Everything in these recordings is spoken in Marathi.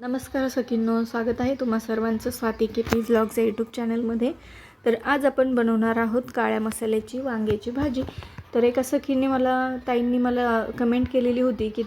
नमस्कार सखींनो स्वागत आहे तुम्हा सर्वांचं स्वाती के पी व्लॉग्स या यूट्यूब चॅनलमध्ये. तर आज आपण बनवणार आहोत काळ्या मसाल्याची वांग्याची भाजी. तर एका सखीने मला ताईंनी मला कमेंट केलेली होती की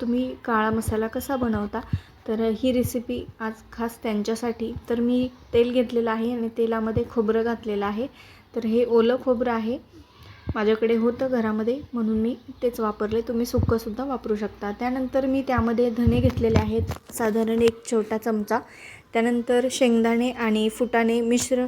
तुम्ही काळा मसाला कसा बनवता? तर ही रेसिपी आज खास त्यांच्यासाठी. तर मी तेल घेतलेलं आहे आणि तेलामध्ये खोबरं घातलेलं आहे. तर हे ओलं खोबरं आहे. माझ्याकडे होतं घरामध्ये म्हणून मी तेच वापरले. तुम्ही सुक्कंसुद्धा वापरू शकता. त्यानंतर मी त्यामध्ये धने घेतलेले आहेत. साधारण एक छोटा चमचा. त्यानंतर शेंगदाणे आणि फुटाणे मिश्र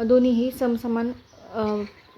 दोन्हीही समसमान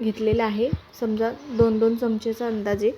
घेतलेलं आहे. समजा दोन दोन चमचेचा अंदाजे.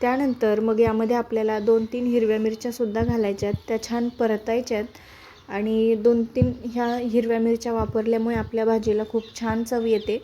त्यानंतर मग यामध्ये आपल्याला दोन तीन हिरव्या मिरच्यासुद्धा घालायच्या आहेत त्या छान परतायच्या आहेत आणि दोन तीन ह्या हिरव्या मिरच्या वापरल्यामुळे आपल्या भाजीला खूप छान चव येते.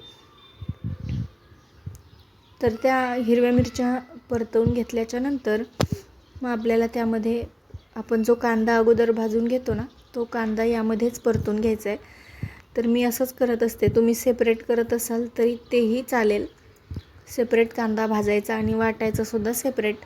तर त्या हिरव्या मिरच्या परतवून घेतल्याच्या नंतर मग आपल्याला त्यामध्ये आपण जो कांदा अगोदर भाजून घेतो ना तो कांदा यामध्येच परतून घ्यायचा आहे. तर मी असंच करत असते. तुम्ही सेपरेट करत असाल तरी तेही चालेल. सेपरेट कांदा भाजायचा आणि वाटायचा सुद्धा सेपरेट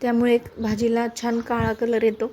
त्यामुळे भाजीला छान काळा कलर येतो.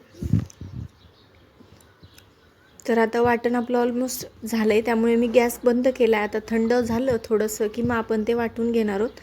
तर आता वाटण आपलं ऑलमोस्ट झालं आहे त्यामुळे मी गॅस बंद केला आहे आता थंड झालं थोडंसं की मग आपण ते वाटून घेणार आहोत.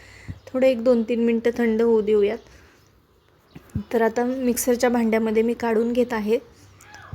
थोडं एक दोन तीन मिनटं थंड होऊ देऊयात. तर आता मिक्सरच्या भांड्यामध्ये मी काढून घेत आहे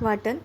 वाटण.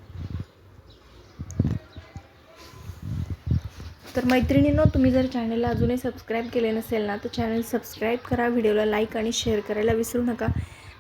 तर मैत्रिणींनो तुम्ही जर चॅनलला अजूनही सबस्क्राईब केले नसेल ना तर चॅनल सबस्क्राईब करा व्हिडिओला लाईक आणि शेअर करायला विसरू नका.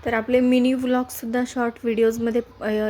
तर आपले मिनी व्लॉगसुद्धा शॉर्ट व्हिडिओजमध्ये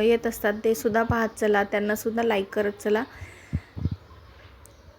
येत असतात. ते सुद्धा पाहत चला. त्यांनासुद्धा लाईक करत चला.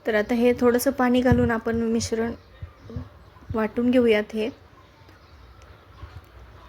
तर आता हे थोडंसं पाणी घालून आपण मिश्रण वाटून घेऊयात हे.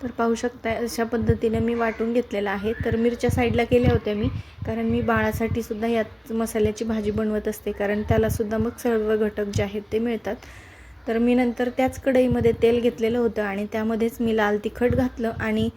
तर पाहू शकता अशा पद्धतीने मी वाटून घेतलेलं आहे. तर मिरच्या साईडला केल्या होत्या मी कारण मी बाळासाठी सुद्धा यात मसाल्याची भाजी बनवत असते. कारण त्यालासुद्धा मग सर्व घटक जे आहेत ते मिळतात. तर मी नंतर त्याच कढईमध्ये तेल घेतलेलं होतं आणि त्यामध्येच मी लाल तिखट घातलं आणि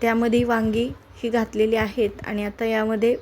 त्यामध्ये वांगी ही घातलेली आहेत. आणि आता यामध्ये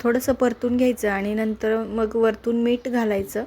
थोडंसं परतून घ्यायचं आणि नंतर मग वरतून मीठ घालायचं.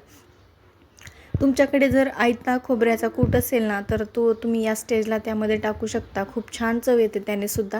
तुमच्याकडे जर आयता खोबऱ्याचा कूट असेल ना तर तो तुम्ही या स्टेजला त्यामध्ये टाकू शकता. खूप छान चव येते त्याने सुद्धा.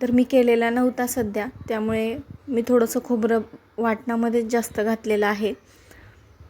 तर मी केलेला नव्हता सध्या. त्यामुळे मी थोडंसं खोबरं वाटणामध्येच जास्त घातलेलं आहे.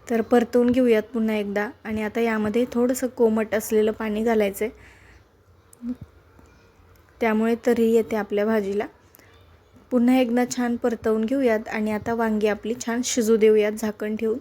तर परतवून घेऊयात पुन्हा एकदा. आणि आता यामध्ये थोडंसं कोमट असलेलं पाणी घालायचं आहे त्यामुळे तरी येते आपल्या भाजीला. पुन्हा एकदा छान परतवून घेऊयात. आणि आता वांगी आपली छान शिजू देऊयात झाकण ठेवून.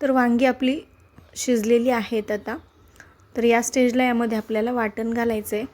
तर वांगी आपली शिजलेली आहेत आता. तर या स्टेजला यामध्ये आपल्याला वाटण घालायचं आहे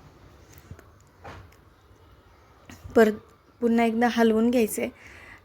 परत पुन्हा एकदा हलवून घ्यायचं आहे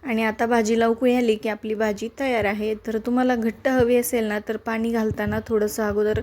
आणि आता भाजीला उकळी आली की आपली भाजी तयार आहे. तर तुम्हाला घट्ट हवी असेल ना तर पाणी घालताना थोडंसं अगोदर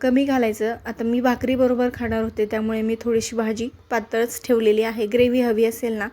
कमी घालायचं. आता मी भाकरीबरोबर खाणार होते त्यामुळे मी थोडीशी भाजी पातळच ठेवलेली आहे. ग्रेव्ही हवी असेल ना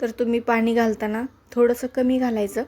तर तुम्ही पाणी घालताना थोडंसं कमी घालायचं.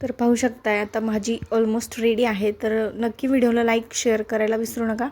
तर पाहू शकताय आता भाजी ऑलमोस्ट रेडी आहे. तर नक्की व्हिडिओला लाईक शेअर करायला विसरू नका.